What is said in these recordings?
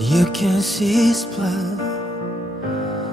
you can see his blood.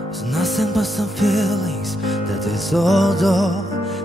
It's nothing but some feelings that is all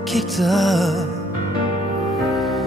kicked up.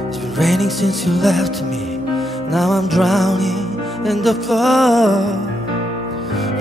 It's been raining since you left me. Now I'm drowning in the flood.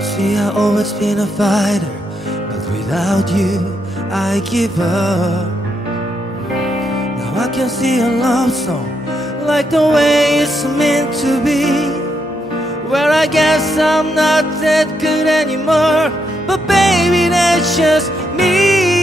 See, I've always been a fighter, but without you, I give up. Now I can see a love song like the way it's meant to be. Where I guess I'm not that good anymore, but baby, that's just me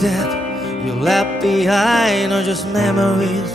that you left behind are just memories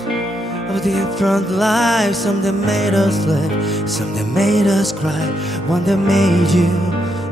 of different lives. Some that made us laugh, some that made us cry, one that made you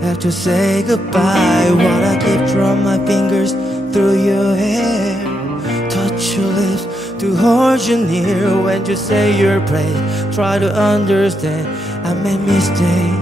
have to say goodbye. What I keep from my fingers through your hair, touch your lips to hold you near when you say your praise. Try to understand, I made mistake.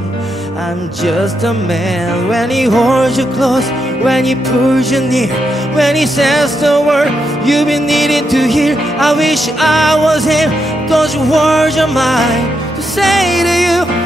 I'm just a man when he holds you close, when he pulls you near, when he says the word you've been needing to hear. I wish I was him, those words are mine to say to you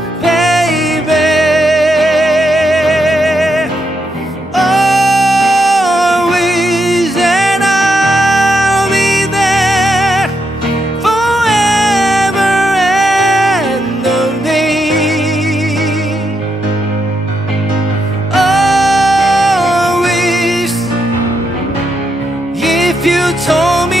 if you told me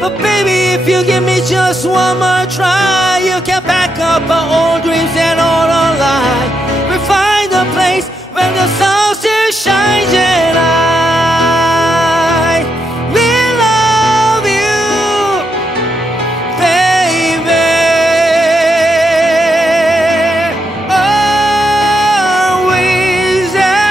But baby, if you give me just one more try, you can back up our old